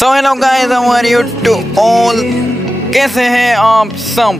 So hello guys are you to all कैसे हैं आप सब?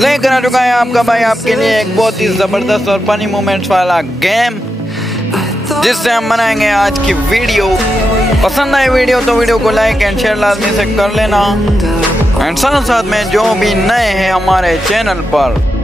लेकर आ चुका है आपका भाई? आपके लिए एक बहुत ही ज़बरदस्त और फनी मोमेंट्स वाला गेम जिससे हम बनाएँगे आज की वीडियो पसंद आए वीडियो तो वीडियो को लाइक एंड शेयर लाजमी से कर लेना। एंड साथ साथ में जो भी नए हैं हमारे चैनल पर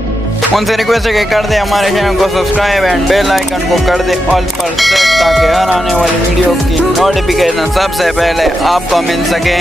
उनसे रिक्वेस्ट है कि कर दे, हमारे चैनल को सब्सक्राइब एंड बेल आइकन को कर दे ऑल पर सेट ताकि हर आने वाली वीडियो की नोटिफिकेशन सबसे पहले आपको मिल सके।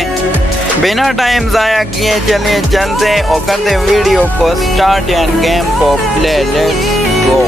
बिना टाइम ज़ाया किए चलिए चलते और करते वीडियो को स्टार्ट एंड गेम को प्ले लेट्स गो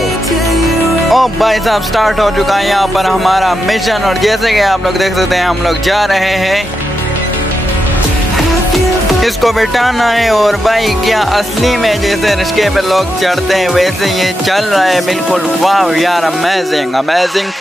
ओ भाई साहब स्टार्ट हो चुका है यहाँ पर हमारा मिशन और जैसे कि आप लोग देख सकते हैं, हम लोग जा रहे हैं। इसको बिठाना है और भाई क्या असली में जैसे रिश्के पे लोग चढ़ते हैं, वैसे ये चल रहा है बिल्कुल। वाह यार अमेजिंग अमेजिंग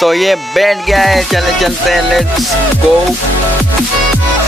सो ये बैठ गया है, चले चलते हैं लेट्स गो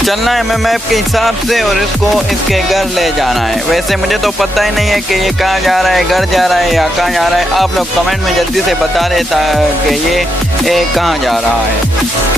चलना है मैं मैप के हिसाब से और इसको इसके घर ले जाना है। वैसे मुझे तो पता ही नहीं है कि ये कहाँ जा रहा है, घर जा रहा है या कहाँ जा रहा है। आप लोग कमेंट में जल्दी से बता रहे था कि ये कहाँ जा रहा है?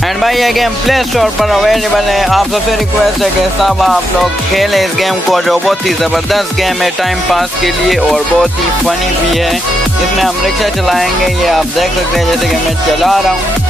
एंड भाई, ये गेम प्ले स्टोर पर अवेलेबल है। आप सबसे रिक्वेस्ट है कि सब आप लोग खेलें इस गेम को, जो बहुत ही ज़बरदस्त गेम है टाइम पास के लिए, और बहुत ही फनी भी है। इसमें हम रिक्शा चलाएँगे, ये आप देख सकते हैं, जैसे कि मैं चला रहा हूँ।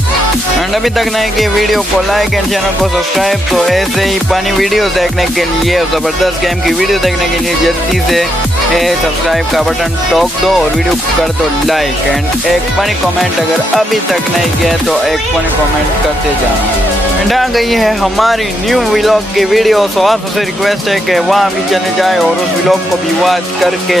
एंड अभी तक नहीं कि वीडियो को लाइक एंड चैनल को सब्सक्राइब तो ऐसे ही पानी वीडियो देखने के लिए ज़बरदस्त गेम की वीडियो देखने के लिए, जल्दी से सब्सक्राइब का बटन टोक दो और वीडियो कर दो लाइक एंड एक पानी कमेंट अगर अभी तक नहीं किया तो एक पानी कमेंट करते जाना। एंड आ गई है हमारी न्यू व्लॉग की वीडियो सो सबसे रिक्वेस्ट है कि वहाँ भी चले जाए और उस व्लॉग को भी वॉच करके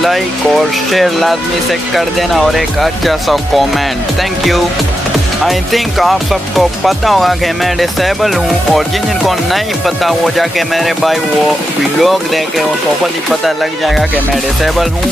लाइक और शेयर लाजमी से कर देना और एक अच्छा सा comment thank you I think आप सबको पता होगा कि मैं डिसेबल हूँ और जिन जिनको नहीं पता वो जाके मेरे भाई वो व्लॉग देखे, उनको खुद ही पता लग जाएगा कि मैं डिसेबल हूँ।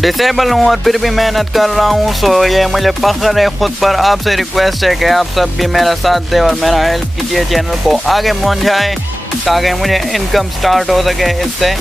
डिसेबल हूँ और फिर भी मेहनत कर रहा हूँ सो ये मुझे फ़ख्र है ख़ुद पर। आपसे रिक्वेस्ट है कि आप सब भी मेरा साथ दें और मेरा हेल्प कीजिए चैनल को आगे पहुँचाएँ ताकि मुझे इनकम स्टार्ट हो सके इससे।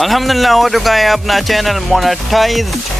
अल्हम्दुलिल्लाह, हो चुका है अपना चैनल मोनेटाइज्ड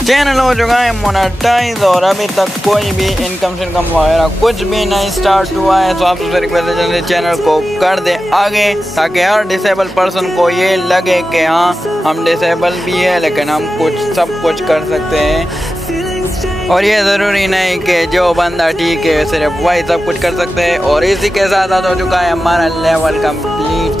चैनल हो चुका है मोनाटाइज और अभी तक कोई भी इनकम सिनकम वगैरह कुछ भी नहीं स्टार्ट हुआ है तो आप सबसे रिक्वेस्ट है जल्दी चैनल को कर दे आगे, ताकि हर डिसेबल पर्सन को ये लगे कि हाँ हम डिसेबल भी है, लेकिन हम कुछ, सब कुछ कर सकते हैं। और ये ज़रूरी नहीं कि जो बंदा ठीक है, सिर्फ़ वही सब कुछ कर सकते हैं, और इसी के साथ साथ हो चुका है हमारा लेवल कंप्लीट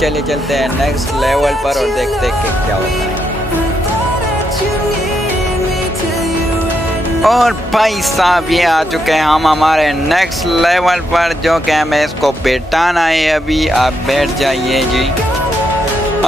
चले चलते हैं नेक्स्ट लेवल पर और देखते हैं कि क्या होता है। और भाई साहब ये आ चुके हैं हम हमारे नेक्स्ट लेवल पर, जो कि हमें इसको बैठाना है अभी। आप बैठ जाइए जी।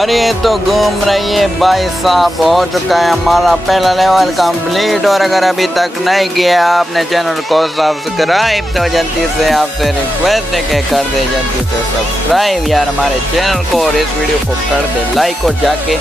अरे ये तो घूम रही है भाई साहब, हो चुका है हमारा पहला लेवल कंप्लीट और अगर अभी तक नहीं किया आपने चैनल को सब्सक्राइब तो जल्दी से आपसे रिक्वेस्ट है कि कर दे, जल्दी से सब्सक्राइब यार हमारे चैनल को। और इस वीडियो को कर दे लाइक और जाके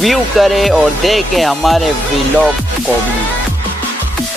व्यू करे और देखे हमारे व्लॉग को भी।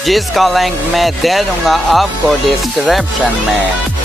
जिसका लिंक मैं दे दूँगा आपको डिस्क्रिप्शन में।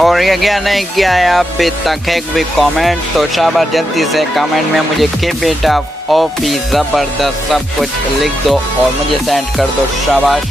और ये क्या नहीं किया है, आप भी तक एक भी कमेंट तो शाबा जल्दी से कमेंट में मुझे के बेटा ओ पी ज़बरदस्त, सब कुछ लिख दो और मुझे सेंड कर दो, शाबाश।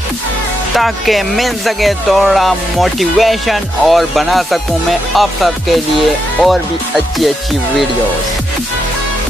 ताकि मिल सके थोड़ा मोटिवेशन और बना सकूँ मैं आप सबके लिए और भी अच्छी अच्छी वीडियोस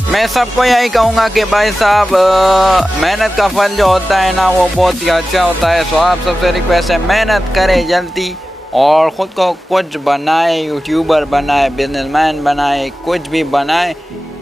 मैं सबको यही कहूँगा कि भाई साहब मेहनत का फल जो होता है ना, वो बहुत ही अच्छा होता है। सो आप सबसे रिक्वेस्ट है, मेहनत करें जल्दी और ख़ुद को कुछ बनाए यूट्यूबर बनाए बिजनेसमैन बनाए, कुछ भी बनाए।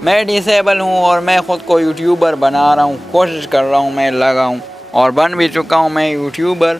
मैं डिसेबल हूँ और मैं ख़ुद को यूट्यूबर बना रहा हूँ, कोशिश कर रहा हूँ, मैं लगा हूँ और बन भी चुका हूँ मैं यूट्यूबर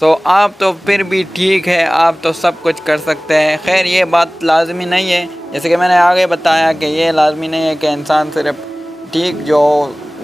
तो आप तो फिर भी ठीक है, आप तो सब कुछ कर सकते हैं। खैर, ये बात लाजमी नहीं है। जैसे कि मैंने आगे बताया कि ये लाजमी नहीं है कि इंसान सिर्फ़ ठीक जो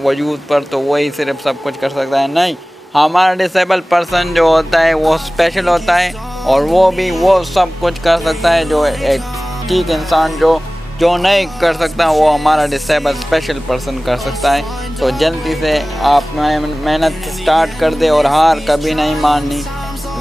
वजूद पर तो वही सिर्फ़ सब कुछ कर सकता है। नहीं, हमारा डिसेबल पर्सन जो होता है, वो स्पेशल होता है और वो भी वो सब कुछ कर सकता है जो एक ठीक इंसान जो जो नहीं कर सकता, वो हमारा डिसेबल स्पेशल पर्सन कर सकता है। तो जल्दी से आप मेहनत स्टार्ट कर दे और हार कभी नहीं माननी।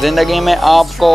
ज़िंदगी में आपको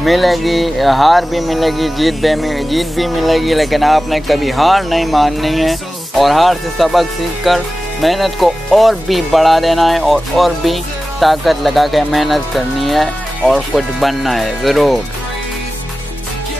मिलेगी, हार भी मिलेगी, जीत भी जीत भी मिलेगी, लेकिन आपने कभी हार नहीं माननी है। और हार से सबक सीख कर मेहनत को और भी बढ़ा देना है और और भी ताकत लगा के मेहनत करनी है और कुछ बनना है, ज़रूर।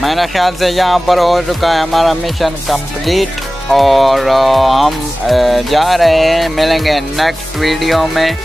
मेरे ख्याल से यहाँ पर हो चुका है हमारा मिशन कंप्लीट और हम जा रहे हैं। मिलेंगे नेक्स्ट वीडियो में।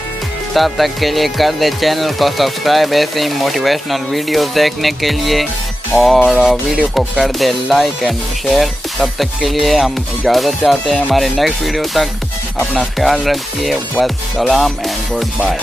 तब तक के लिए कर दे चैनल को सब्सक्राइब ऐसे ही मोटिवेशनल वीडियो देखने के लिए। और वीडियो को कर दे लाइक एंड शेयर तब तक के लिए हम इजाज़त चाहते हैं हमारे नेक्स्ट वीडियो तक। अपना ख्याल रखिए। वसलाम एंड गुड बाय